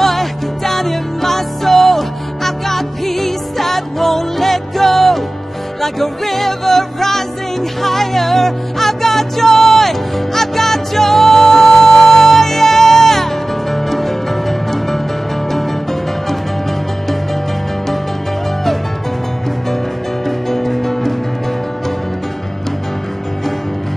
joy.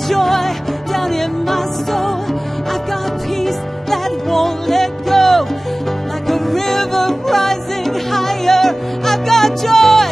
joy down in my soul. I've got peace that won't let go. Like a river rising higher. I've got joy.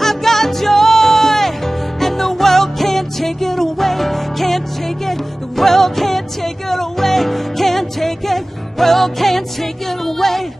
I've got joy. And the world can't take it away. Can't take it. The world can't take it away. Can't take it. World can't take it away.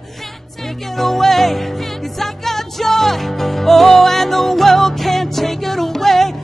Take it away. Cause I've got joy. Oh, and the world can't take it away.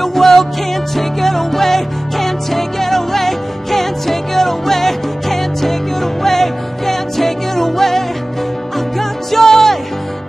The world can't take it away, can't take it away, can't take it away, can't take it away, can't take it away. I've got joy,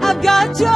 I've got joy,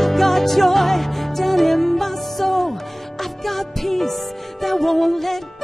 I've got joy down in my soul. I've got peace that won't let go.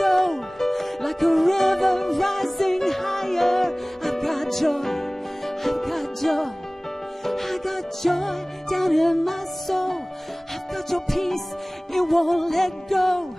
won't let go.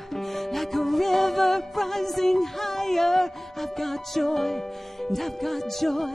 Like a river rising higher, I've got joy, and I've got joy,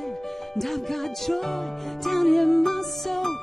and I've got joy down in my soul.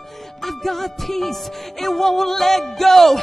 I've got peace, it won't let go.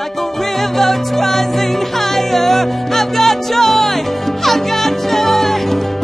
Like a river rising higher, I've got joy, I've got joy,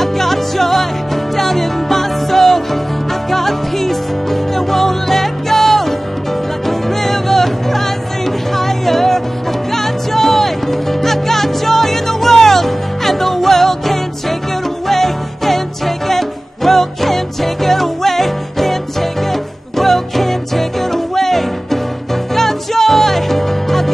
I've got joy down in my soul. I've got peace It won't let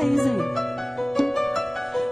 rising.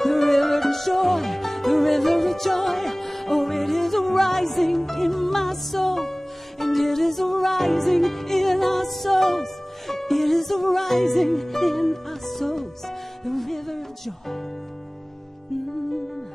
The river of joy, the river of joy. Oh, it is rising in my soul. And it is rising in our souls. It is rising in our souls. The river of joy. Mm.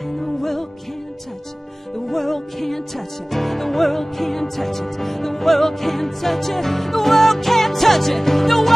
And the world can't touch it. The world can't touch it. The world can't touch it. The world can't touch it. The world can't touch it. The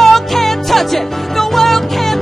it. The world can't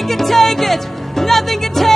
Nothing can take it. Nothing can take it.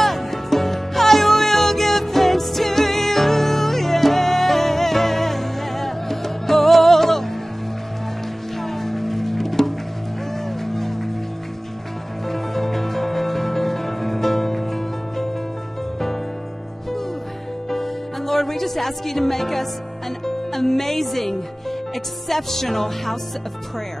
House of prayer.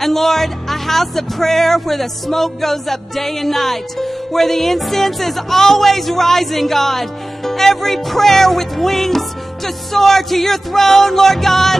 And Lord, a house of prayer where the smoke goes up day and night, where the incense is always rising, God. Every prayer with wings to soar to your throne, Lord God.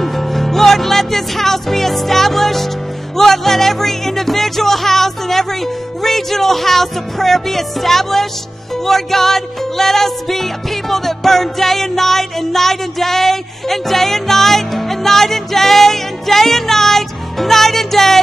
Lord, let this house be established. Lord, let every individual house and every regional house of prayer be established. Lord God, let us be a people that burn day and night and night and day and day and night night and day and day and night, night and day.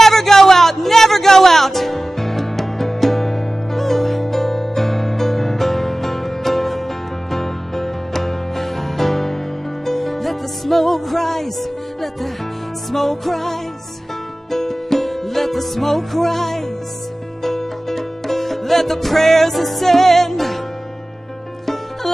Never go out, never go out. Let the smoke rise, let the smoke rise, let the smoke rise. Let the prayers ascend.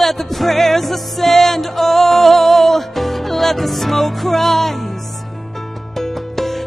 Let the prayers ascend. Oh, let the smoke rise.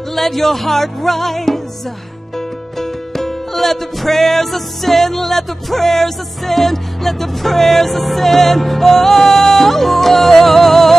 Let your heart rise. Let the prayers ascend. Let the prayers ascend. Let the prayers ascend. Oh. oh, oh.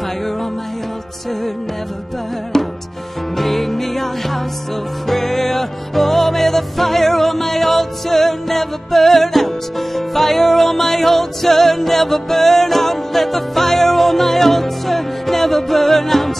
Fire on my altar never burn out. Make me a house of prayer. Oh, may the fire on my altar never burn out. Fire on my altar never burn out. Let the fire on my altar never burn out.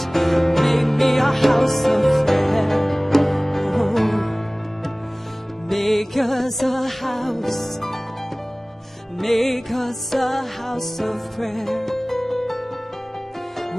Make me a house of prayer. Oh. Make us a house. Make us a house of prayer.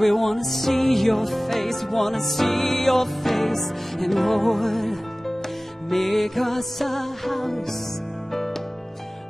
We want to see your face, want to see your face. And Lord, make us a house.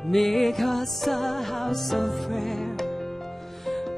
Make us a house of prayer.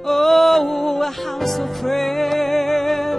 Oh, a house of prayer.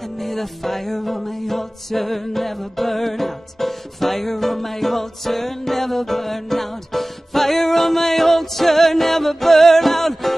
And may the fire on my altar never burn out. Fire on my altar never burn out. Fire on my altar never burn out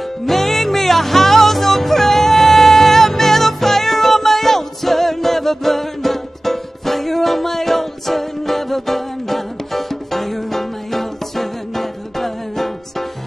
a house of prayer. May the fire on my altar never burn out. Fire on my altar never burn out. Fire on my altar never burn out.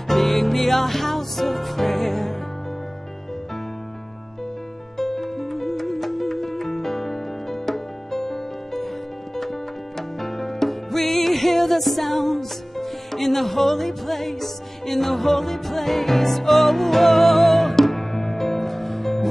Make me a house of prayer. We hear the sounds in the holy place, in the holy place. Oh, oh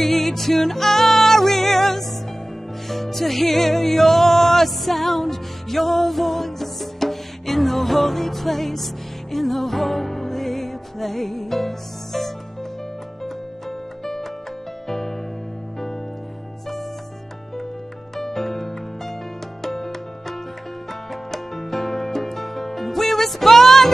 we tune our ears to hear your sound, your voice in the holy place, in the holy place.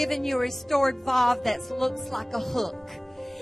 Giving you a restored valve that looks like a hook.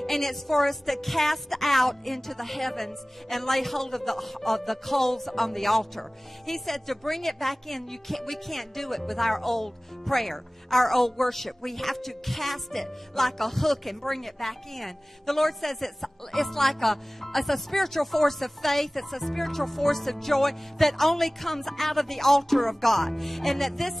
And it's for us to cast out into the heavens and lay hold of the of the coals on the altar. He said to bring it back in. You can't. We can't do it with our old prayer, our old worship. We have to cast it like a hook and bring it back in. The Lord says it's it's like a it's a spiritual force of faith. It's a spiritual force of joy that only comes out of the altar of God. And that this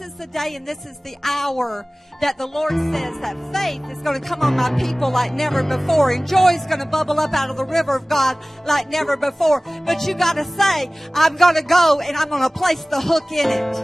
is the day and this is the hour that the Lord says that faith is going to come on my people like never before. And joy is going to bubble up out of the river of God like never before. But you got to say, I'm going to go and I'm going to place the hook in it.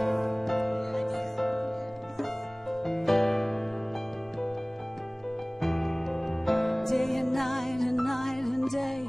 Day and night and night and day.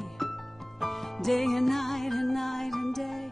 Day and night and night and day.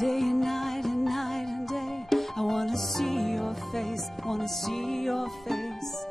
Day and night and night and day. I wanna see your face, wanna see your face.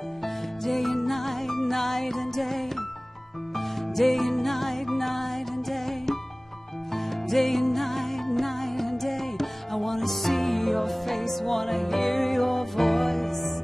Day and night, and day. Day and night, night and day. Day and night, night and day. I wanna see your face, wanna hear your voice.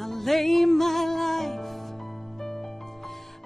I lay my life,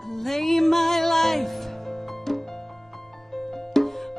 I lay my life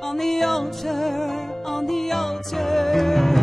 on the altar, on the altar.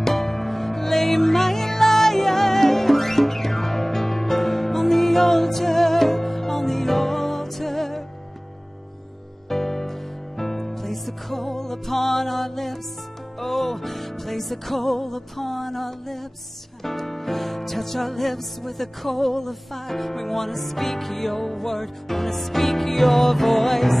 Upon our lips. Oh, place a coal upon our lips. Touch our lips with a coal of fire. We want to speak your word, want to speak your voice.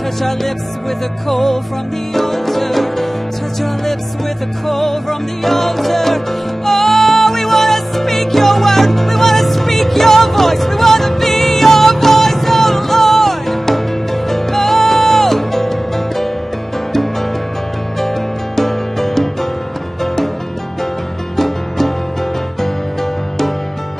Touch our lips with a coal from the altar. Touch our lips with a coal from the altar.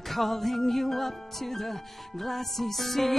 They're calling you up to the glassy sea.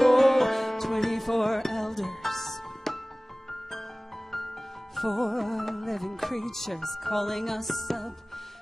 Oh, 24 elders, four living creatures calling us up,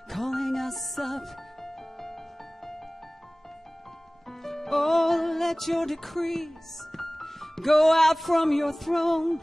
calling us up. Oh, let your decrees go out from your throne.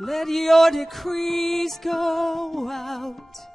Let your decrees go out.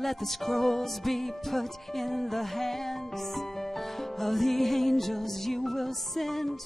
Let the scrolls be put in the hands of the angels you will send.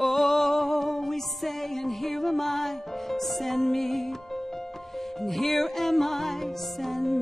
Oh, we say, and here am I, send me. And here am I, send me.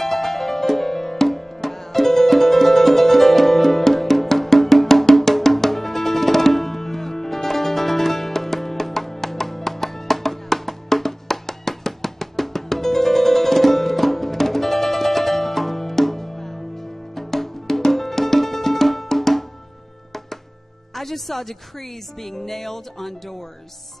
Saw decrees being nailed on doors.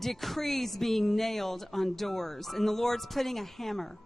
Decrees being nailed on doors. And the Lord's putting a hammer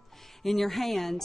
in your hand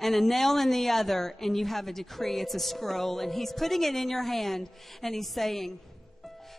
and a nail in the other, and you have a decree. It's a scroll. And He's putting it in your hand, and He's saying,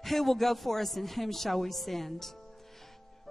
Who will go for us, and whom shall we send?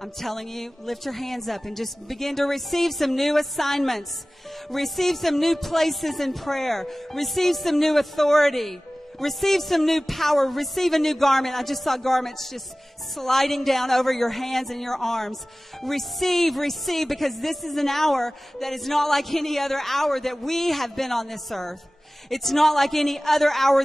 I'm telling you, lift your hands up and just begin to receive some new assignments. Receive some new places in prayer. Receive some new authority. Receive some new power. Receive a new garment. I just saw garments just sliding down over your hands and your arms. Receive, receive, because this is an hour that is not like any other hour that we have been on this earth. It's not like any other hour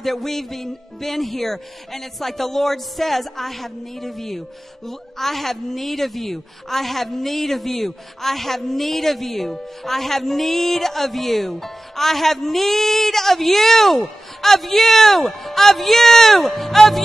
that we've been, been here. And it's like the Lord says, I have need of you. I have need of you. I have need of you. I have need of you. I have need of you. I have need of you. Of you. Of you. Of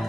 you.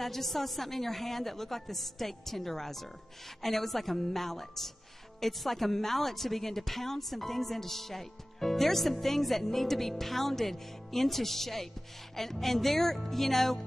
And I just saw something in your hand that looked like the steak tenderizer. And it was like a mallet. It's like a mallet to begin to pound some things into shape. There's some things that need to be pounded into shape. And, and there, you know,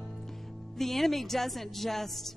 the enemy doesn't just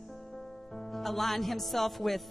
align himself with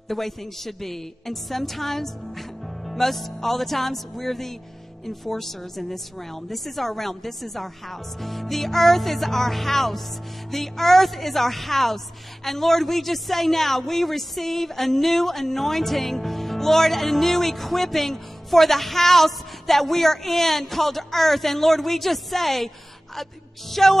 the way things should be. And sometimes, most all the times, we're the enforcers in this realm. This is our realm. This is our house. The earth is our house. The earth is our house. And Lord, we just say now, we receive a new anointing, Lord, a new equipping for the house that we are in called earth. And Lord, we just say, uh, show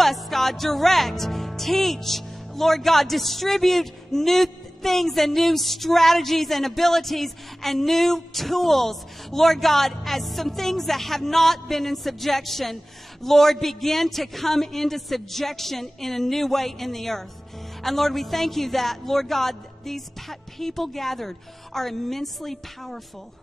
us, God, direct, teach, Lord God, distribute new things and new strategies and abilities and new tools. Lord God, as some things that have not been in subjection, Lord, begin to come into subjection in a new way in the earth. And Lord, we thank you that, Lord God, these people gathered are immensely powerful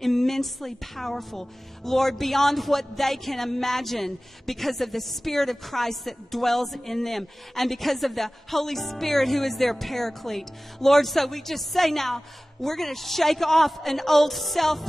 immensely powerful, Lord, beyond what they can imagine because of the Spirit of Christ that dwells in them and because of the Holy Spirit who is their paraclete. Lord, so we just say now, we're going to shake off an old self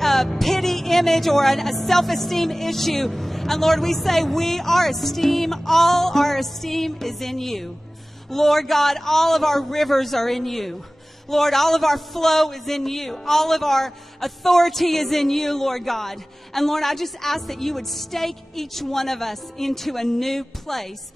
uh, pity image or a, a self esteem issue. And Lord, we say we, our esteem, all our esteem is in you. Lord God, all of our rivers are in you. Lord, all of our flow is in you. All of our authority is in you, Lord God. And Lord, I just ask that you would stake each one of us into a new place.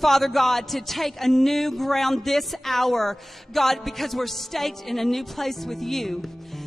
Father God, to take a new ground this hour, God, because we're staked in a new place with you.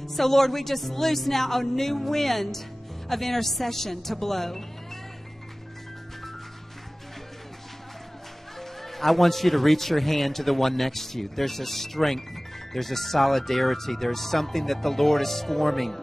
So Lord, we just loose now a new wind of intercession to blow. I want you to reach your hand to the one next to you. There's a strength there's a solidarity. There's something that the Lord is forming.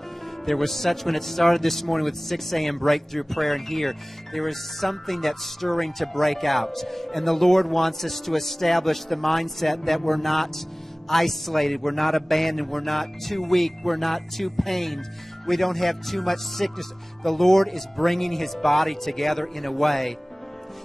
There was such when it started this morning with 6 a.m. breakthrough prayer and here, there is something that's stirring to break out. And the Lord wants us to establish the mindset that we're not isolated, we're not abandoned, we're not too weak, we're not too pained, we don't have too much sickness. The Lord is bringing His body together in a way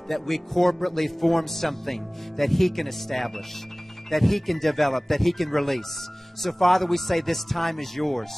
that we corporately form something that He can establish that He can develop, that He can release. So, Father, we say this time is yours.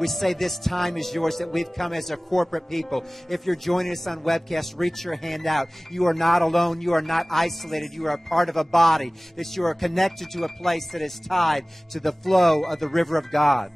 We say this time is yours that we've come as a corporate people. If you're joining us on webcast, reach your hand out. You are not alone. You are not isolated. You are part of a body, that you are connected to a place that is tied to the flow of the river of God.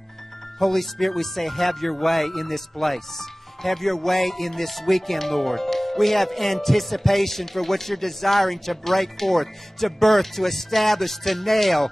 Holy Spirit, we say, have your way in this place. Have your way in this weekend, Lord. We have anticipation for what you're desiring to break forth, to birth, to establish, to nail.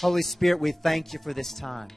Holy Spirit, we thank you for this time.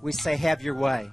We say, have your way.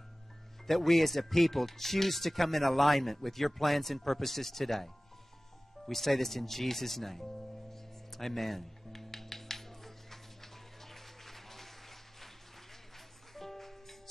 That we as a people choose to come in alignment with your plans and purposes today. We say this in Jesus' name. Amen.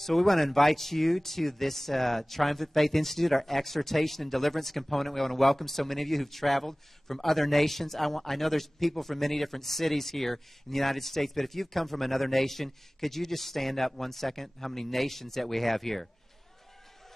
So we want to invite you to this uh, Triumphant Faith Institute, our exhortation and deliverance component. We want to welcome so many of you who've traveled from other nations. I, want, I know there's people from many different cities here in the United States, but if you've come from another nation, could you just stand up one second? How many nations that we have here?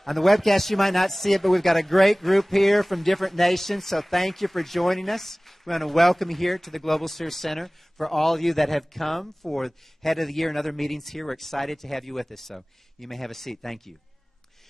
On the webcast, you might not see it, but we've got a great group here from different nations. So thank you for joining us. We want to welcome you here to the Global Spheres Center. For all of you that have come for Head of the Year and other meetings here, we're excited to have you with us. So you may have a seat. Thank you.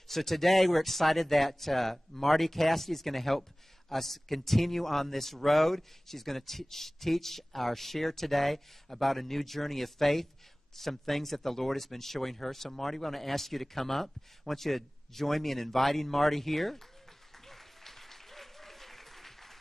So today, we're excited that uh, Marty Cassady is going to help us continue on this road. She's going to teach, teach our share today about a new journey of faith some things that the Lord has been showing her. So, Marty, we want to ask you to come up. I want you to join me in inviting Marty here.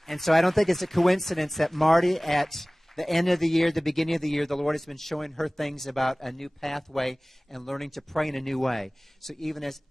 And so I don't think it's a coincidence that Marty, at the end of the year, the beginning of the year, the Lord has been showing her things about a new pathway and learning to pray in a new way. So even as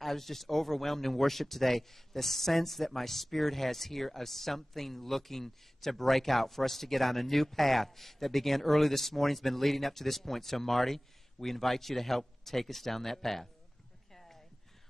I was just overwhelmed in worship today, the sense that my spirit has here of something looking to break out, for us to get on a new path that began early this morning, has been leading up to this point. So, Marty, we invite you to help take us down that path.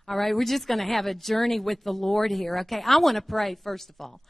All right, we're just going to have a journey with the Lord here. Okay, I want to pray first of all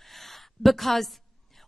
because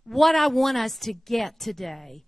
what I want us to get today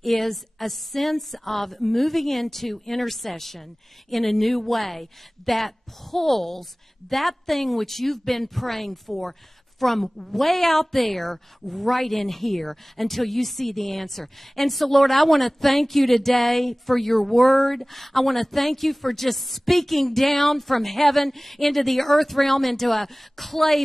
is a sense of moving into intercession in a new way that pulls that thing which you've been praying for from way out there right in here until you see the answer. And so, Lord, I want to thank you today for your word. I want to thank you for just speaking down from heaven into the earth realm, into a clay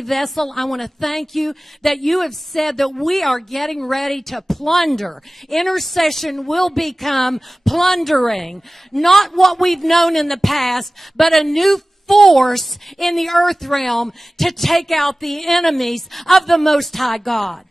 vessel. I want to thank you that you have said that we are getting ready to plunder. Intercession will become plundering. Not what we've known in the past, but a new force in the earth realm to take out the enemies of the Most High God.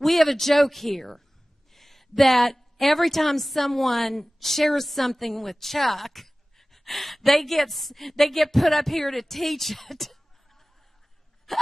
We have a joke here that every time someone shares something with Chuck, they get, they get put up here to teach it.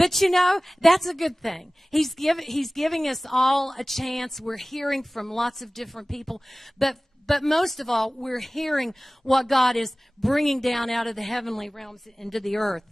But you know, that's a good thing. He's giving, he's giving us all a chance. We're hearing from lots of different people. But but most of all, we're hearing what God is bringing down out of the heavenly realms into the earth.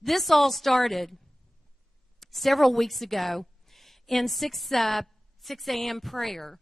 This all started several weeks ago in 6, uh, 6 a.m. prayer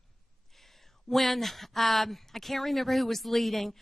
when um, I can't remember who was leading,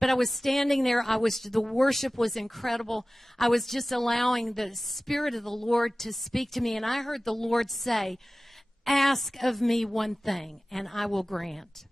but I was standing there. I was the worship was incredible. I was just allowing the Spirit of the Lord to speak to me, and I heard the Lord say, "Ask of me one thing, and I will grant."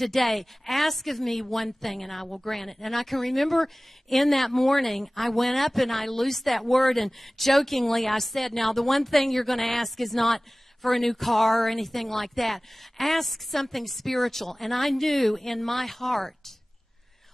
Today, ask of me one thing and I will grant it. And I can remember in that morning, I went up and I loosed that word and jokingly I said, now the one thing you're going to ask is not for a new car or anything like that. Ask something spiritual. And I knew in my heart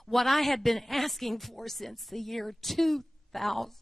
what I had been asking for since the year 2000.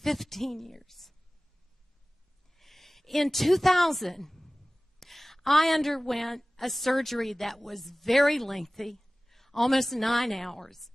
15 years. In 2000, I underwent a surgery that was very lengthy, almost nine hours.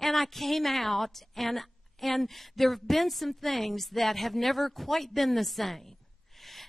And I came out and and there have been some things that have never quite been the same.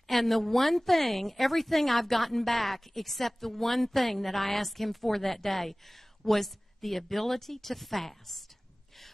And the one thing, everything I've gotten back except the one thing that I asked him for that day was the ability to fast.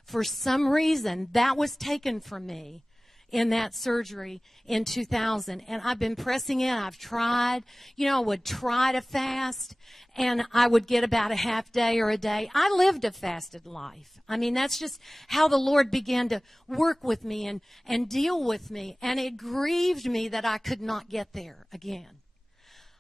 For some reason, that was taken from me in that surgery in 2000. And I've been pressing in. I've tried, you know, I would try to fast and I would get about a half day or a day. I lived a fasted life. I mean, that's just how the Lord began to work with me and, and deal with me. And it grieved me that I could not get there again.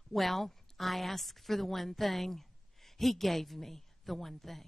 Well, I asked for the one thing. He gave me the one thing.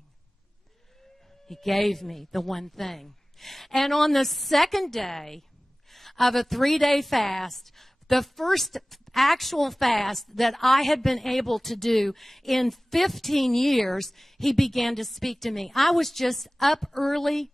He gave me the one thing. And on the second day, of a three day fast the first actual fast that I had been able to do in 15 years, he began to speak to me. I was just up early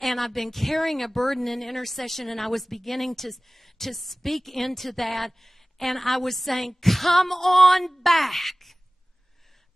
and I've been carrying a burden in intercession and I was beginning to, to speak into that and I was saying, come on back.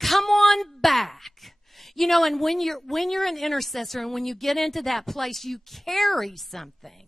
Come on back. You know, and when you're, when you're an intercessor and when you get into that place, you carry something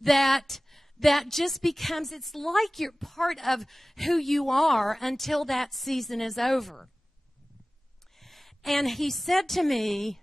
that, that just becomes, it's like you're part of who you are until that season is over. And he said to me,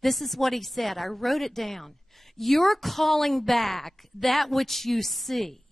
this is what he said. I wrote it down. You're calling back that which you see.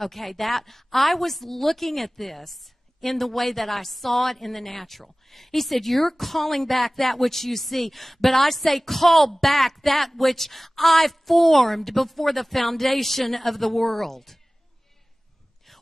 Okay, that, I was looking at this in the way that I saw it in the natural. He said, you're calling back that which you see, but I say call back that which I formed before the foundation of the world.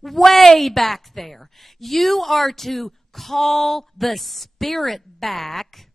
Way back there. You are to call the spirit back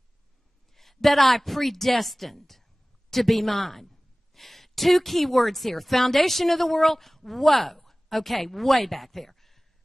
that I predestined to be mine. Two key words here. Foundation of the world. Whoa. Okay. Way back there.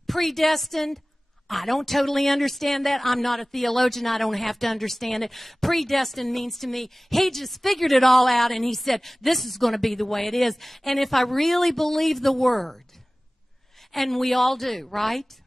Predestined. I don't totally understand that. I'm not a theologian. I don't have to understand it. Predestined means to me, he just figured it all out and he said, this is going to be the way it is. And if I really believe the word, and we all do, right?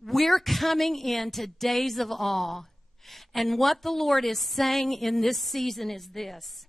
We're coming into days of awe. And what the Lord is saying in this season is this.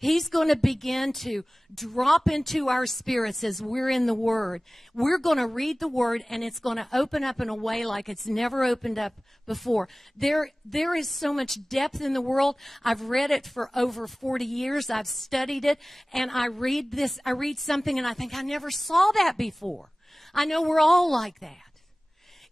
He's going to begin to drop into our spirits as we're in the Word. We're going to read the Word and it's going to open up in a way like it's never opened up before. There, there is so much depth in the world. I've read it for over 40 years. I've studied it and I read this, I read something and I think I never saw that before. I know we're all like that.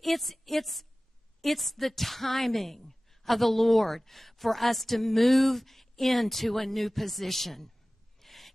It's, it's, it's the timing of the Lord for us to move into a new position.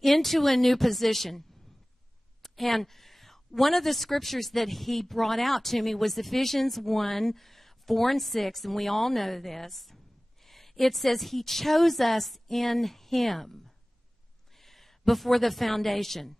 Into a new position. And one of the scriptures that he brought out to me was Ephesians 1 4 and 6, and we all know this. It says, He chose us in Him before the foundation.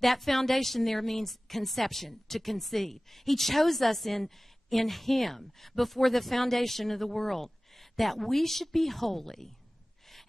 That foundation there means conception, to conceive. He chose us in, in Him before the foundation of the world, that we should be holy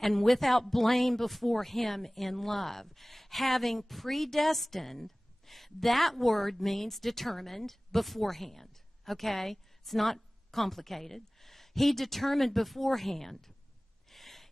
and without blame before him in love. Having predestined, that word means determined beforehand. Okay? It's not complicated. He determined beforehand.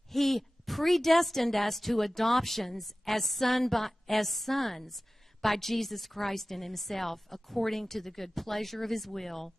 He predestined us to adoptions as son by, as sons by Jesus Christ in himself according to the good pleasure of his will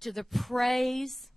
to the praise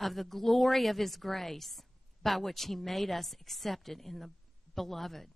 of the glory of his grace by which he made us accepted in the beloved.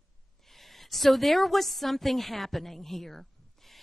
So there was something happening here.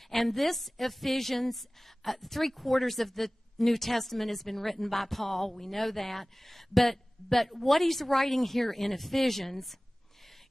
And this Ephesians, uh, three quarters of the New Testament has been written by Paul. We know that. But, but what he's writing here in Ephesians,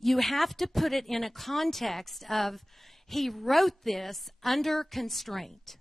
you have to put it in a context of he wrote this under constraint.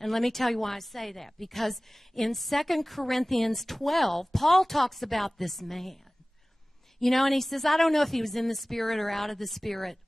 And let me tell you why I say that. Because in 2 Corinthians 12, Paul talks about this man. You know, and he says, I don't know if he was in the spirit or out of the spirit,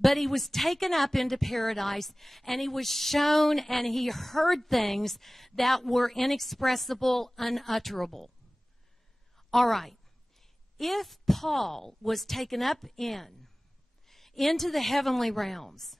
but he was taken up into paradise and he was shown and he heard things that were inexpressible, unutterable. All right. If Paul was taken up in, into the heavenly realms,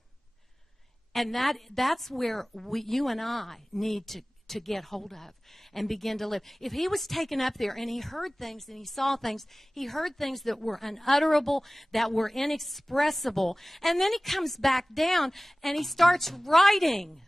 and that, that's where we, you and I need to, to get hold of and begin to live. If he was taken up there and he heard things and he saw things, he heard things that were unutterable, that were inexpressible, and then he comes back down and he starts writing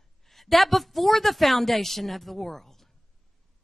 that before the foundation of the world,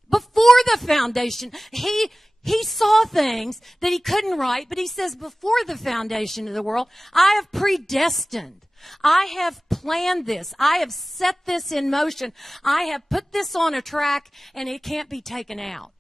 before the foundation, he, he saw things that he couldn't write, but he says, before the foundation of the world, I have predestined I have planned this. I have set this in motion. I have put this on a track and it can't be taken out.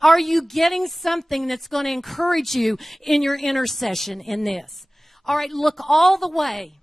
Are you getting something that's going to encourage you in your intercession in this? All right, look all the way,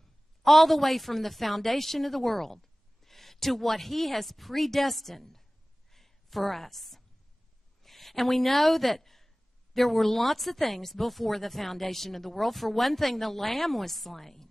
all the way from the foundation of the world to what he has predestined for us. And we know that there were lots of things before the foundation of the world. For one thing, the lamb was slain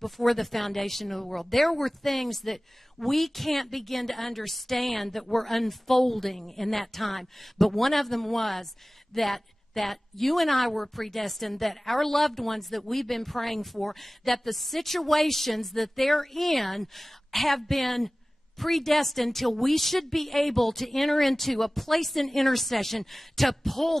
before the foundation of the world. There were things that we can't begin to understand that were unfolding in that time. But one of them was that that you and I were predestined, that our loved ones that we've been praying for, that the situations that they're in have been predestined till we should be able to enter into a place in intercession to pull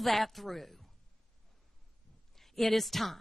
that through. It is time.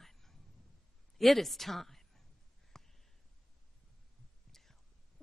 It is time.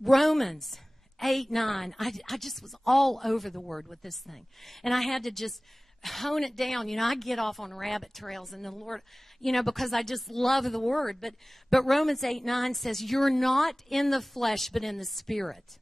Romans 8, 9. I, I just was all over the word with this thing. And I had to just hone it down. You know, I get off on rabbit trails and the Lord, you know, because I just love the word. But, but Romans 8, 9 says, You're not in the flesh, but in the spirit.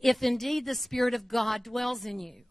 If indeed the Spirit of God dwells in you.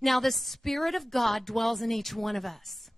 Now, the Spirit of God dwells in each one of us.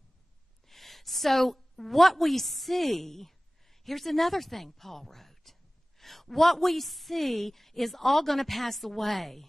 So, what we see, here's another thing Paul wrote. What we see is all going to pass away.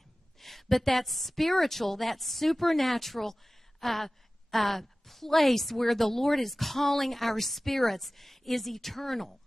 But that spiritual, that supernatural uh, uh, place where the Lord is calling our spirits is eternal.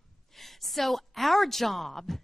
So our job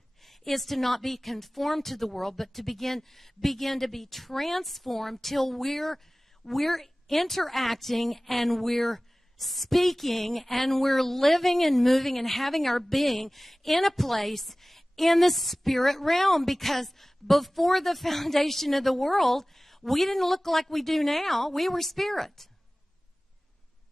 is to not be conformed to the world, but to begin begin to be transformed till we're we're interacting and we're speaking and we're living and moving and having our being in a place in the spirit realm because before the foundation of the world, we didn't look like we do now. We were spirit.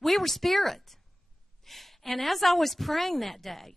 We were spirit. And as I was praying that day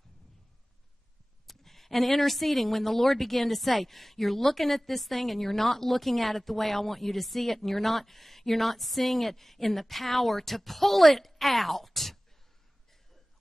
and interceding, when the Lord began to say, You're looking at this thing and you're not looking at it the way I want you to see it, and you're not, you're not seeing it in the power to pull it out.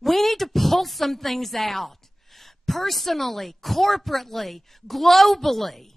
We need to pull some things out personally, corporately, globally.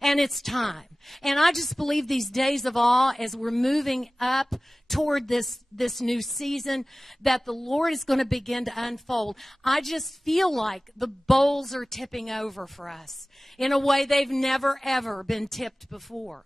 And it's time. And I just believe these days of awe, as we're moving up toward this, this new season, that the Lord is going to begin to unfold. I just feel like the bowls are tipping over for us in a way they've never ever been tipped before.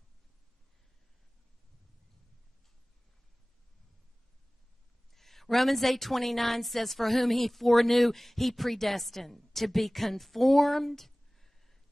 Romans 8:29 says for whom he foreknew he predestined to be conformed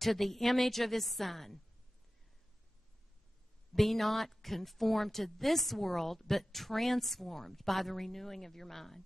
to the image of his son. Be not conformed to this world, but transformed by the renewing of your mind.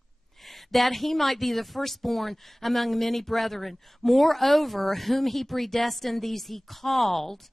That he might be the firstborn among many brethren. Moreover, whom he predestined, these he called.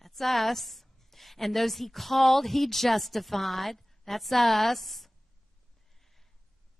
That's us. And those he called, he justified. That's us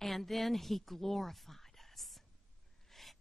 and then he glorified us.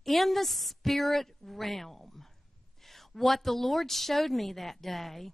In the spirit realm, what the Lord showed me that day,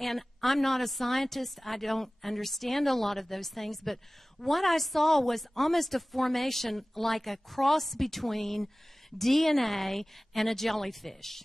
and I'm not a scientist, I don't understand a lot of those things, but what I saw was almost a formation like a cross between DNA and a jellyfish.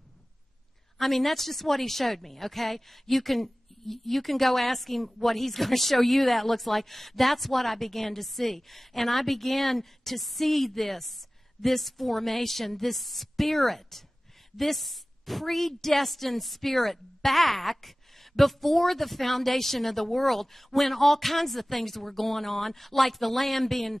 I mean, that's just what he showed me, okay? You can you can go ask him what he's going to show you that looks like. That's what I began to see. And I began to see this, this formation, this spirit, this predestined spirit back before the foundation of the world when all kinds of things were going on, like the lamb being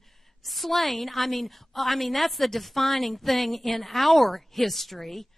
slain. I mean, I mean, that's the defining thing in our history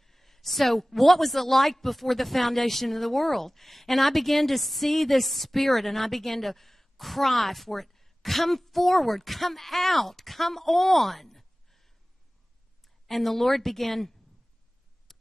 so, what was it like before the foundation of the world? And I began to see this spirit and I began to cry for it. Come forward, come out, come on. And the Lord began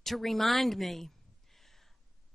to remind me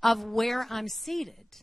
of where I'm seated.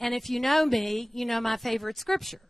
And if you know me, you know my favorite scripture.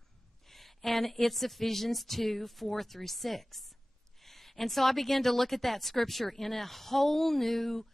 And it's Ephesians 2 4 through 6. And so I began to look at that scripture in a whole new,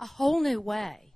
a whole new way.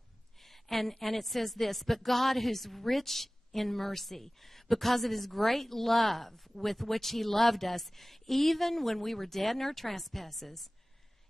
And, and it says this, but God who's rich in mercy, because of his great love with which he loved us, even when we were dead in our trespasses,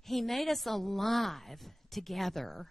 he made us alive together,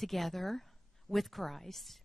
together with Christ.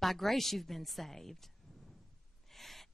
By grace you've been saved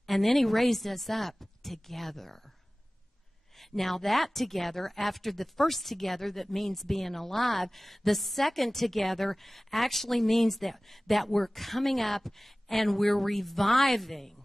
and then he raised us up together. Now, that together, after the first together that means being alive, the second together actually means that, that we're coming up and we're reviving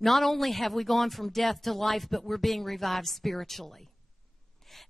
not only have we gone from death to life, but we're being revived spiritually.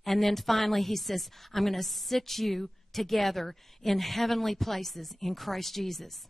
And then finally, he says, I'm going to sit you together in heavenly places in Christ Jesus.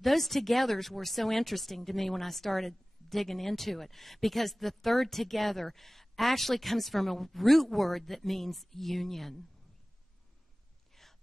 Those togethers were so interesting to me when I started digging into it because the third together actually comes from a root word that means union.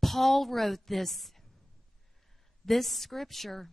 Paul wrote this this scripture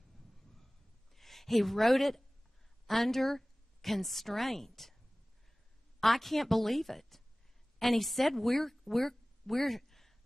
he wrote it under constraint. I can't believe it. And he said we're we're we're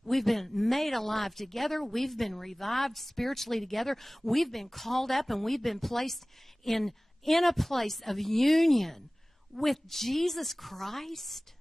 We've been made alive together. We've been revived spiritually together. We've been called up and we've been placed in, in a place of union with Jesus Christ.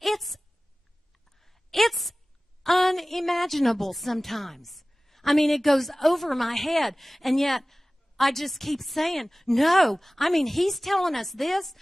It's, it's unimaginable sometimes. I mean, it goes over my head. And yet I just keep saying, no. I mean, he's telling us this,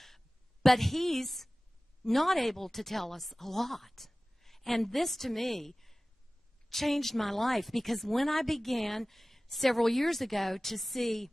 but he's not able to tell us a lot. And this to me changed my life because when I began several years ago to see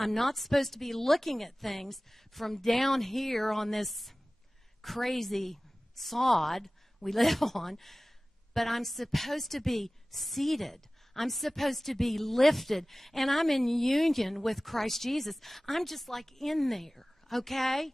I'm not supposed to be looking at things from down here on this crazy sod we live on, but I'm supposed to be seated. I'm supposed to be lifted, and I'm in union with Christ Jesus. I'm just like in there, okay?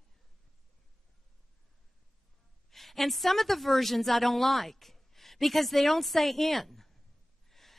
And some of the versions I don't like because they don't say in.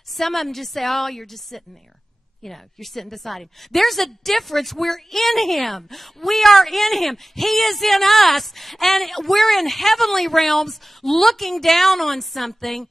Some of them just say, oh, you're just sitting there. You know, you're sitting beside him. There's a difference. We're in him. We are in him. He is in us. And we're in heavenly realms looking down on something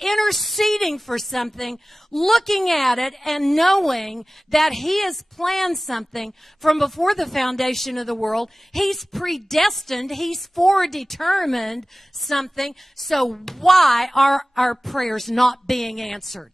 interceding for something, looking at it and knowing that He has planned something from before the foundation of the world. He's predestined. He's foredetermined something. So why are our prayers not being answered?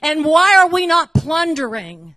And why are we not plundering?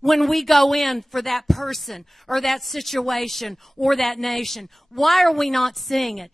when we go in for that person or that situation or that nation? Why are we not seeing it?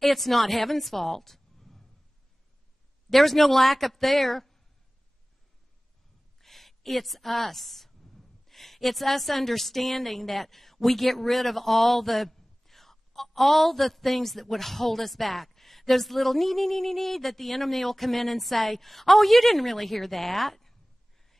It's not heaven's fault. There's no lack up there. It's us. It's us understanding that we get rid of all the all the things that would hold us back. Those little nee nee nee nee nee that the enemy will come in and say, "Oh, you didn't really hear that.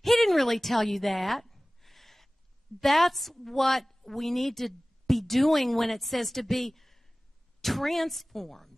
He didn't really tell you that." That's what we need to be doing when it says to be transformed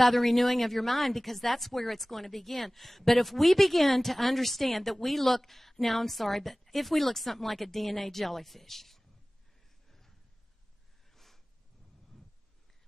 by the renewing of your mind because that's where it's going to begin. But if we begin to understand that we look, now I'm sorry, but if we look something like a DNA jellyfish,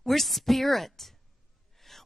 we're spirit.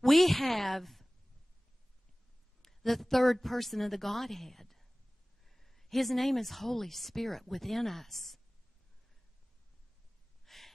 We have the third person of the Godhead. His name is Holy Spirit within us.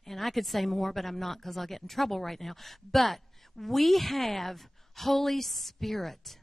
And I could say more, but I'm not because I'll get in trouble right now. But we have Holy Spirit.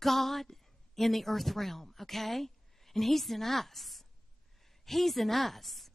God in the earth realm, okay? And He's in us. He's in us.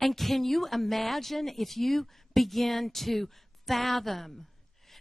And can you imagine if you begin to fathom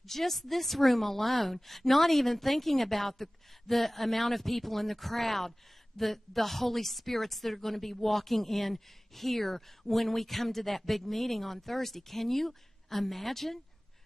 just this room alone, not even thinking about the, the amount of people in the crowd, the, the Holy Spirits that are going to be walking in here when we come to that big meeting on Thursday. Can you imagine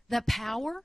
the power?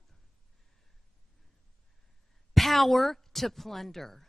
Power to plunder.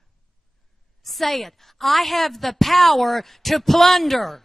Say it. I have the power to plunder.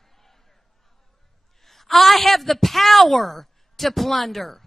I have the power to plunder.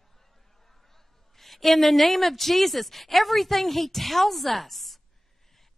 In the name of Jesus, everything he tells us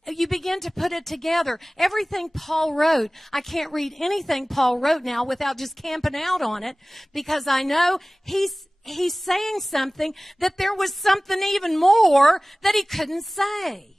you begin to put it together. Everything Paul wrote, I can't read anything Paul wrote now without just camping out on it because I know he's, he's saying something that there was something even more that he couldn't say.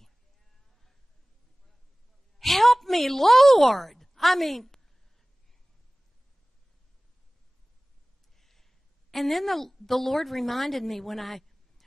Help me, Lord. I mean, and then the, the Lord reminded me when I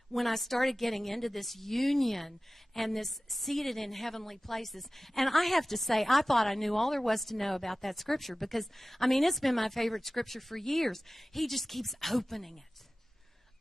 when I started getting into this union and this seated in heavenly places. And I have to say, I thought I knew all there was to know about that scripture because, I mean, it's been my favorite scripture for years. He just keeps opening it,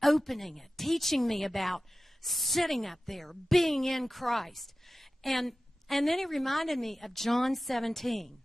opening it, teaching me about sitting up there, being in Christ. And And then he reminded me of John 17,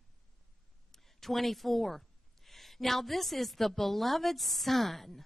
24. Now, this is the beloved Son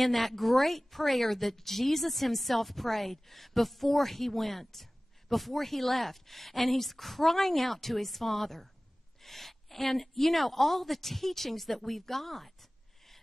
in that great prayer that Jesus himself prayed before he went, before he left. And he's crying out to his Father. And, you know, all the teachings that we've got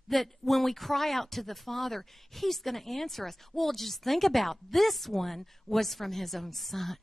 that when we cry out to the Father, He's going to answer us. Well, just think about this one was from His own Son.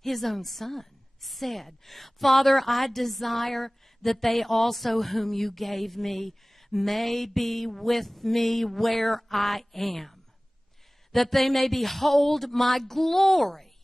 His own Son said, Father, I desire that they also whom you gave me may be with me where I am, that they may behold my glory,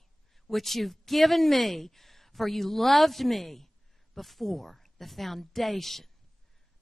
which you've given me, for you loved me before the foundation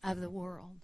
of the world.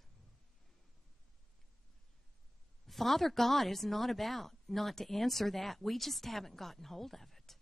Father God is not about not to answer that. We just haven't gotten hold of it.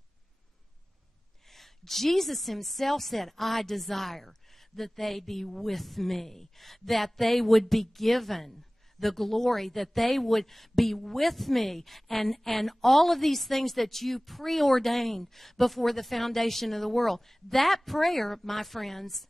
Jesus himself said, I desire that they be with me, that they would be given the glory, that they would be with me, and, and all of these things that you preordained before the foundation of the world. That prayer, my friends,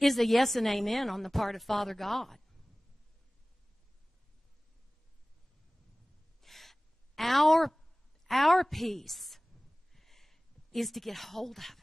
is a yes and amen on the part of Father God. Our, our piece is to get hold of it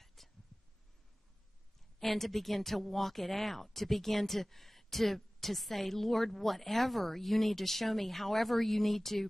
and to begin to walk it out, to begin to, to, to say, Lord, whatever you need to show me, however you need to,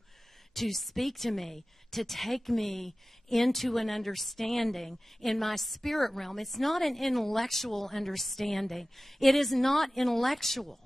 to speak to me, to take me into an understanding in my spirit realm. It's not an intellectual understanding. It is not intellectual.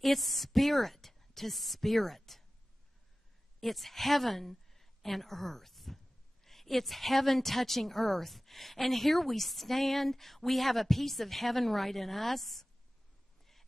It's spirit to spirit. It's heaven and earth. It's heaven touching earth. And here we stand. We have a piece of heaven right in us.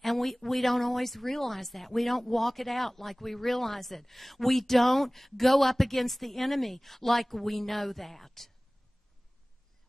And we, we don't always realize that. We don't walk it out like we realize it. We don't go up against the enemy like we know that.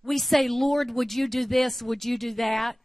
We say, Lord, would you do this? Would you do that?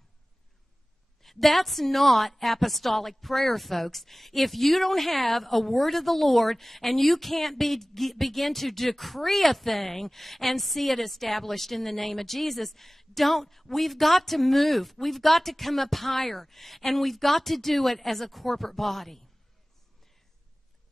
That's not apostolic prayer, folks. If you don't have a word of the Lord and you can't be, begin to decree a thing and see it established in the name of Jesus, don't, we've got to move. We've got to come up higher and we've got to do it as a corporate body.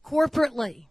Corporately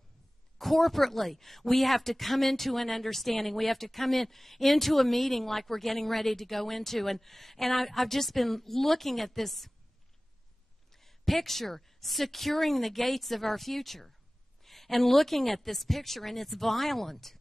corporately. We have to come into an understanding. We have to come in into a meeting like we're getting ready to go into. And and I, i've just been looking at this picture securing the gates of our future and looking at this picture and it's violent.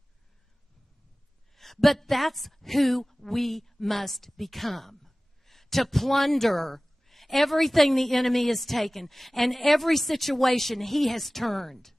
But that's who we must become to plunder everything the enemy has taken and every situation he has turned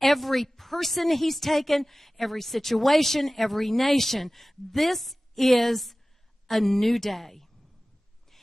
every person he's taken, every situation, every nation. This is a new day.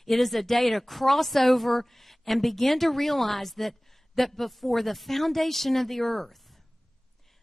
It is a day to cross over and begin to realize that, that before the foundation of the earth,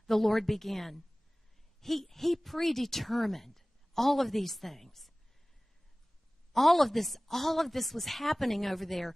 the Lord began. He, he predetermined all of these things. All of this, all of this was happening over there.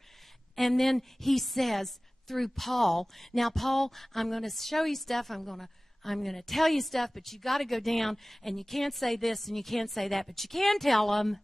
And then he says, through Paul. Now, Paul, I'm going to show you stuff. I'm going to I'm going to tell you stuff, but you got to go down and you can't say this and you can't say that, but you can tell them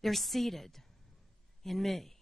they're seated in me,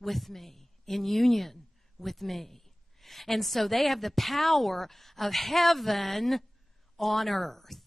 with me, in union with me. And so they have the power of heaven on earth.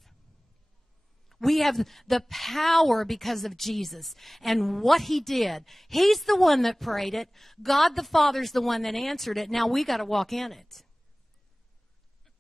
We have the power because of Jesus and what he did. He's the one that prayed it. God the Father's the one that answered it. Now we got to walk in it.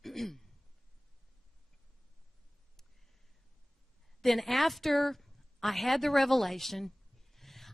then after I had the revelation,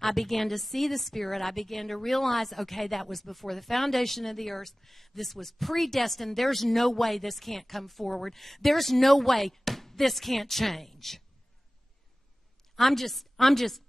I began to see the Spirit. I began to realize, okay, that was before the foundation of the earth. This was predestined. There's no way this can't come forward. There's no way this can't change. I'm just, I'm just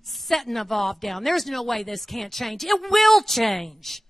setting a valve down. There's no way this can't change. It will change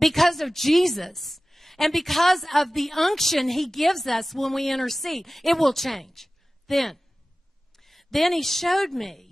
because of Jesus and because of the unction he gives us when we intercede. It will change. Then, then he showed me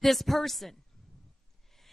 this person.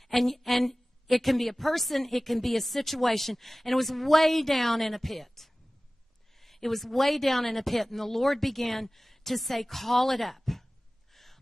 And, and it can be a person, it can be a situation. And it was way down in a pit. It was way down in a pit, and the Lord began to say, Call it up.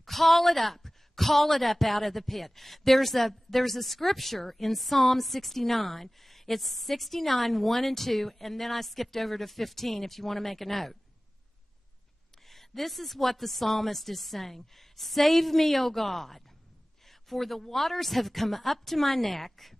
Call it up. Call it up out of the pit. There's a, there's a scripture in Psalm 69. It's 69, 1 and 2, and then I skipped over to 15 if you want to make a note. This is what the psalmist is saying Save me, O God, for the waters have come up to my neck.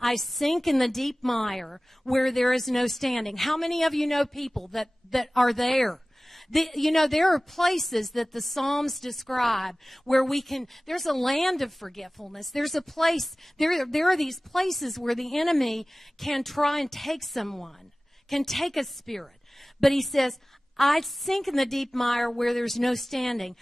I sink in the deep mire where there is no standing. How many of you know people that, that are there? The, you know, there are places that the Psalms describe where we can, there's a land of forgetfulness. There's a place, there, there are these places where the enemy can try and take someone, can take a spirit. But he says, I sink in the deep mire where there's no standing.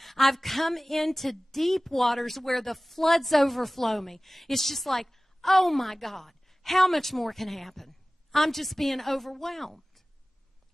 I've come into deep waters where the floods overflow me. It's just like, oh my God, how much more can happen? I'm just being overwhelmed.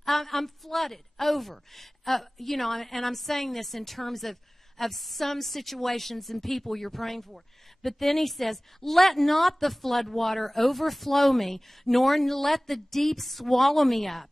I'm flooded over. Uh, you know, and I'm saying this in terms of, of some situations and people you're praying for. But then he says, let not the flood water overflow me, nor let the deep swallow me up,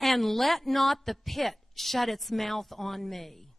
and let not the pit shut its mouth on me.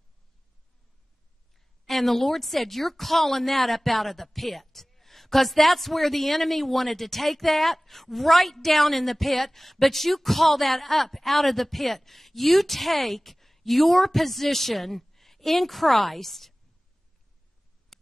And the Lord said, you're calling that up out of the pit. Because that's where the enemy wanted to take that, right down in the pit. But you call that up out of the pit. You take your position in Christ,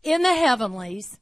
in the heavenlies,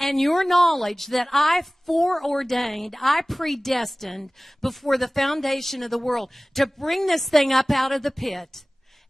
and your knowledge that I foreordained, I predestined before the foundation of the world to bring this thing up out of the pit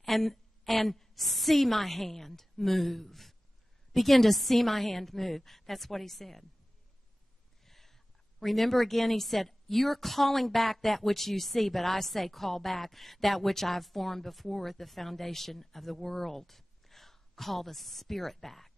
and, and see my hand move begin to see my hand move. That's what he said. Remember again, he said, You're calling back that which you see, but I say, call back that which I've formed before the foundation of the world. Call the spirit back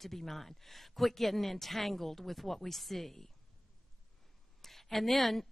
to be mine. Quit getting entangled with what we see. And then,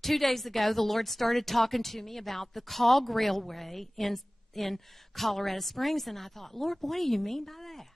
two days ago, the Lord started talking to me about the Cog Railway in in Colorado Springs. And I thought, Lord, what do you mean by that?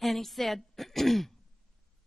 And he said,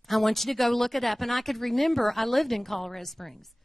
I want you to go look it up. And I could remember I lived in Colorado Springs.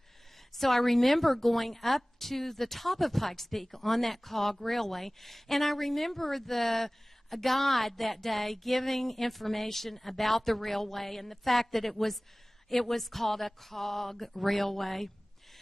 So I remember going up to the top of Pikes Peak on that cog railway. And I remember the a guide that day giving information about the railway and the fact that it was it was called a cog railway.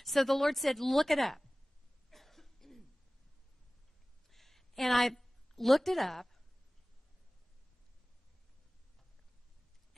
So the Lord said, look it up. And I looked it up.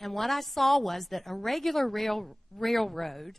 And what I saw was that a regular rail, railroad,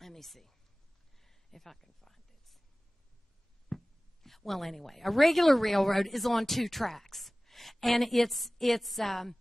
let me see if I can find this. Well, anyway, a regular railroad is on two tracks. And it's, it's, um,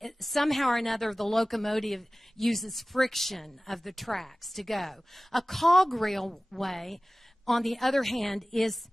it, somehow or another the locomotive uses friction of the tracks to go. A cog railway, on the other hand, is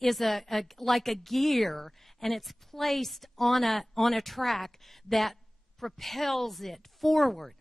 is a, a, like a gear and it's placed on a on a track that propels it forward.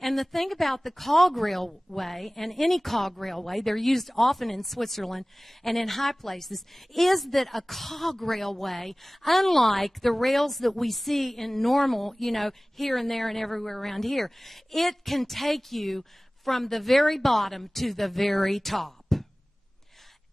And the thing about the cog railway and any cog railway, they're used often in Switzerland and in high places, is that a cog railway, unlike the rails that we see in normal, you know, here and there and everywhere around here, it can take you from the very bottom to the very top.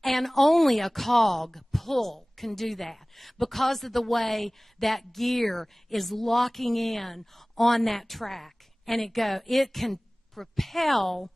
And only a cog pull can do that because of the way that gear is locking in on that track. And it go, it can propel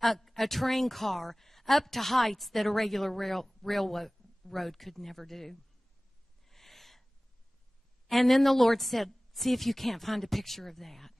a, a train car up to heights that a regular rail, railroad could never do. And then the Lord said, see if you can't find a picture of that.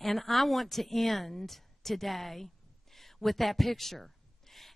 And I want to end today with that picture.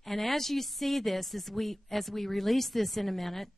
And as you see this, as we, as we release this in a minute,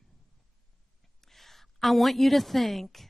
I want you to think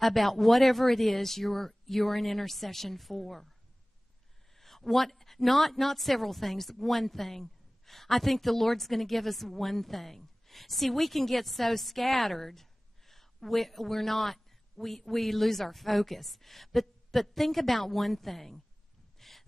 about whatever it is you're, you're in intercession for. What, not, not several things, one thing. I think the Lord's going to give us one thing. See, we can get so scattered, we, we're not, we, we lose our focus. But, but think about one thing.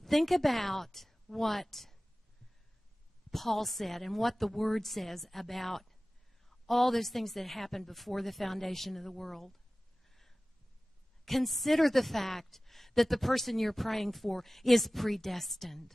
Think about what Paul said and what the Word says about all those things that happened before the foundation of the world. Consider the fact that the person you're praying for is predestined.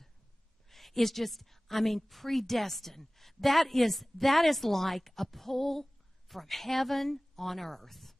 is just, I mean, predestined. That is, that is like a pull from heaven on earth.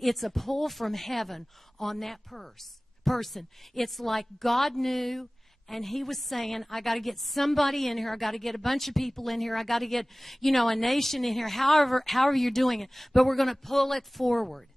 It's a pull from heaven on that purse, person. It's like God knew and he was saying, I got to get somebody in here. I got to get a bunch of people in here. I got to get, you know, a nation in here. However, however you're doing it, but we're going to pull it forward.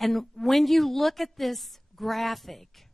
And when you look at this graphic,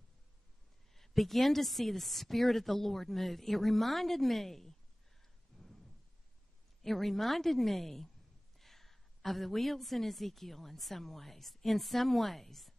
begin to see the Spirit of the Lord move. It reminded me, it reminded me of the wheels in Ezekiel in some ways. In some ways.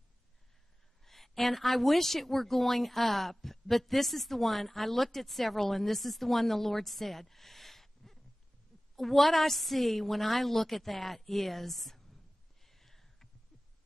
And I wish it were going up, but this is the one. I looked at several, and this is the one the Lord said. What I see when I look at that is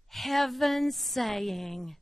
heaven saying,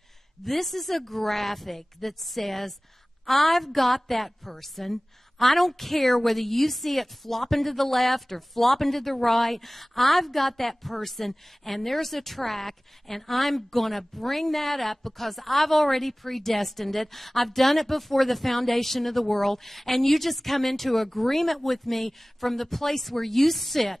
This is a graphic that says, I've got that person. I don't care whether you see it flopping to the left or flopping to the right. I've got that person and there's a track and I'm going to bring that up because I've already predestined it. I've done it before the foundation of the world and you just come into agreement with me from the place where you sit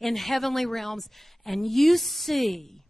in heavenly realms and you see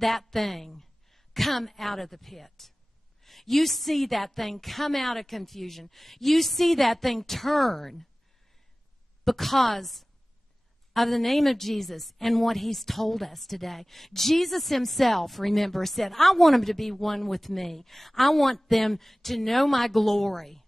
that thing come out of the pit. You see that thing come out of confusion. You see that thing turn because of the name of Jesus and what he's told us today. Jesus himself, remember, said, I want them to be one with me. I want them to know my glory.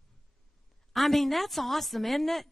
I mean, that's awesome, isn't it?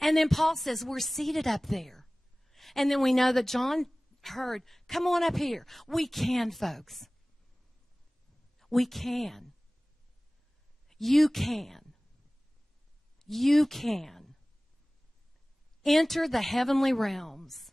And then Paul says, we're seated up there. And then we know that John heard, come on up here. We can, folks. We can. You can. You can. Enter the heavenly realms.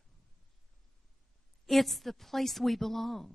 It's the place we belong.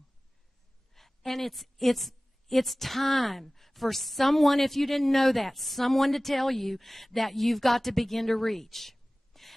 And it's, it's, it's time for someone, if you didn't know that, someone to tell you that you've got to begin to reach.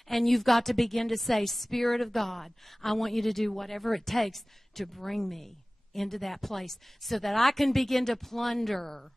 And you've got to begin to say, Spirit of God, I want you to do whatever it takes to bring me into that place so that I can begin to plunder.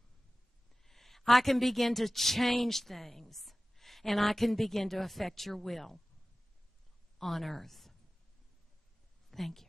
I can begin to change things. And I can begin to affect your will on earth. Thank you.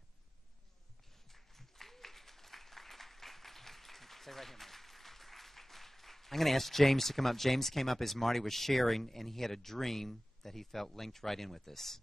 I'm going to ask James to come up. James came up as Marty was sharing, and he had a dream that he felt linked right in with this.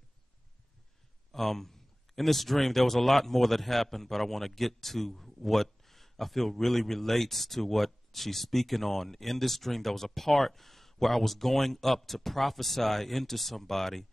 Um, in this dream, there was a lot more that happened, but I want to get to what I feel really relates to what she's speaking on. In this dream, there was a part where I was going up to prophesy into somebody.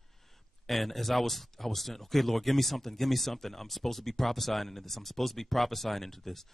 And as I was, I was saying, okay, Lord, give me something, give me something. I'm supposed to be prophesying into this. I'm supposed to be prophesying into this.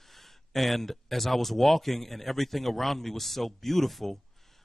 And as I was walking and everything around me was so beautiful,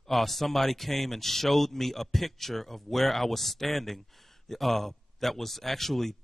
uh, somebody came and showed me a picture of where I was standing uh, that was actually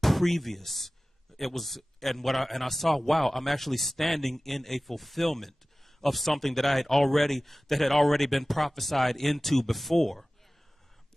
previous. It was, and what I, and I saw, wow, I'm actually standing in a fulfillment of something that I had already, that had already been prophesied into before.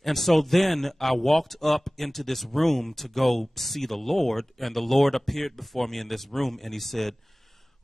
And so then I walked up into this room to go see the Lord, and the Lord appeared before me in this room, and he said,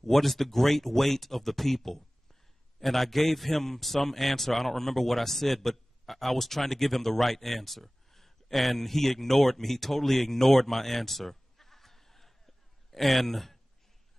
What is the great weight of the people? And I gave him some answer. I don't remember what I said, but I was trying to give him the right answer and he ignored me. He totally ignored my answer. And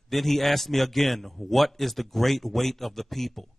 then he asked me again, What is the great weight of the people?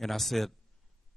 And I said,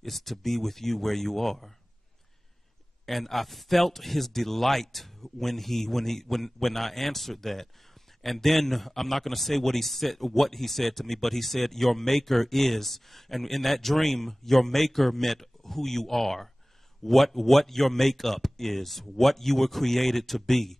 It's to be with you where you are. And I felt his delight when he when he when when I answered that. And then I'm not going to say what he said what he said to me, but he said, "Your maker is." And in that dream, your maker meant who you are what what your makeup is, what you were created to be.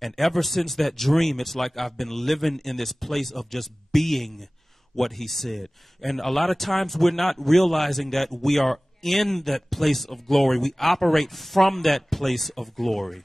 And ever since that dream, it's like I've been living in this place of just being what he said. And a lot of times we're not realizing that we are in that place of glory. We operate from that place of glory.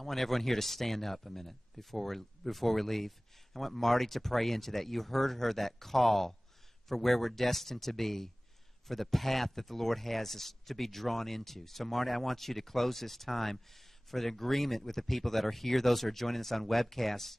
I want everyone here to stand up a minute before we before we leave. I want Marty to pray into that. You heard her that call for where we're destined to be for the path that the Lord has us to be drawn into. So, Marty, I want you to close this time for an agreement with the people that are here, those who are joining us on webcast,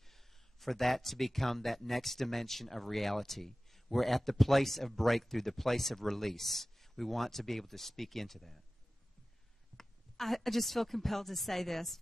for that to become that next dimension of reality. We're at the place of breakthrough, the place of release. We want to be able to speak into that. I, I just feel compelled to say this.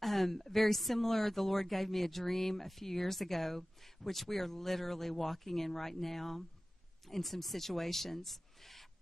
Um, very similar, the Lord gave me a dream a few years ago, which we are literally walking in right now in some situations.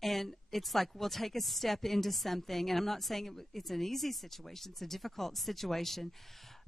And it's like we'll take a step into something, and I'm not saying it, it's an easy situation, it's a difficult situation,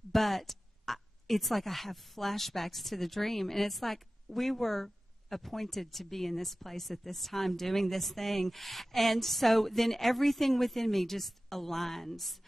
but I, it's like I have flashbacks to the dream, and it's like we were appointed to be in this place at this time doing this thing. And so then everything within me just aligns.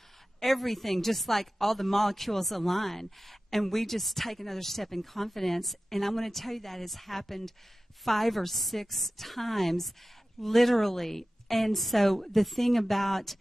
Everything, just like all the molecules align. And we just take another step in confidence. And I'm going to tell you that has happened five or six times, literally. And so the thing about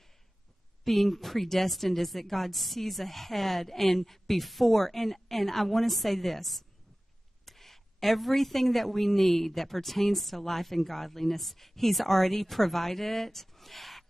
being predestined is that God sees ahead and before. And, and I want to say this everything that we need that pertains to life and godliness, He's already provided it.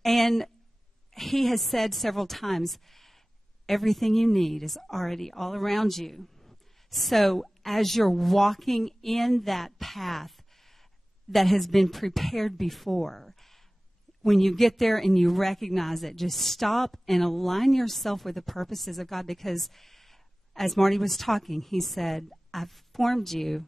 And He has said several times, everything you need is already all around you. So as you're walking in that path that has been prepared before, when you get there and you recognize it, just stop and align yourself with the purposes of God because as Marty was talking, he said, I've formed you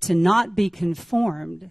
to not be conformed,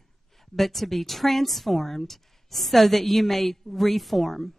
but to be transformed so that you may reform.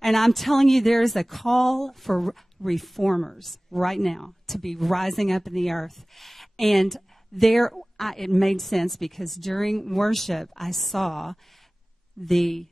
And I'm telling you, there is a call for reformers right now to be rising up in the earth. And there, I, it made sense because during worship, I saw the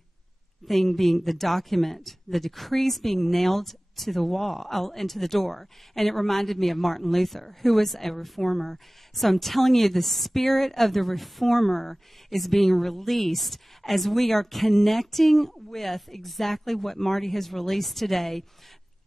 thing being the document, the decrees being nailed to the wall uh, and to the door. And it reminded me of Martin Luther, who was a reformer. So I'm telling you, the spirit of the reformer is being released as we are connecting with exactly what Marty has released today.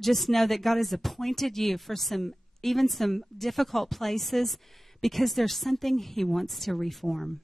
Just know that God has appointed you for some, even some difficult places because there's something he wants to reform.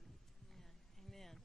Amen.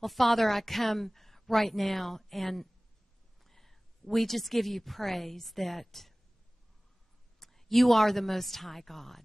Well, Father, I come right now and we just give you praise that you are the Most High God.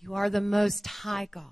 You are the Most High God.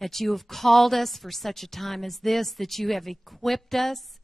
That you have called us for such a time as this, that you have equipped us,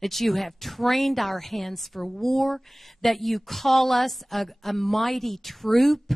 that you have trained our hands for war, that you call us a, a mighty troop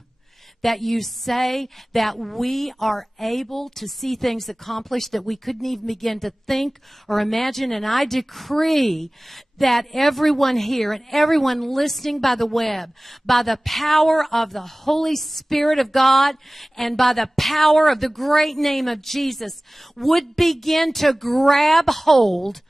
that you say that we are able to see things accomplished that we couldn't even begin to think or imagine. And I decree that everyone here and everyone listening by the web, by the power of the Holy Spirit of God and by the power of the great name of Jesus would begin to grab hold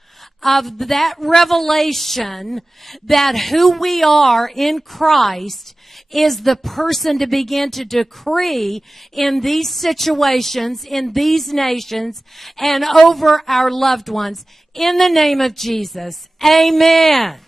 of that revelation that who we are in Christ is the person to begin to decree in these situations, in these nations, and over our loved ones. In the name of Jesus. Amen.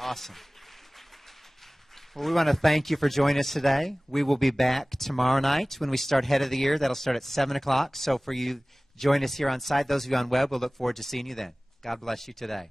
Awesome. Well, we want to thank you for joining us today. We will be back tomorrow night when we start Head of the Year. That'll start at 7 o'clock. So for you, join us here on site. Those of you on web, we'll look forward to seeing you then. God bless you today.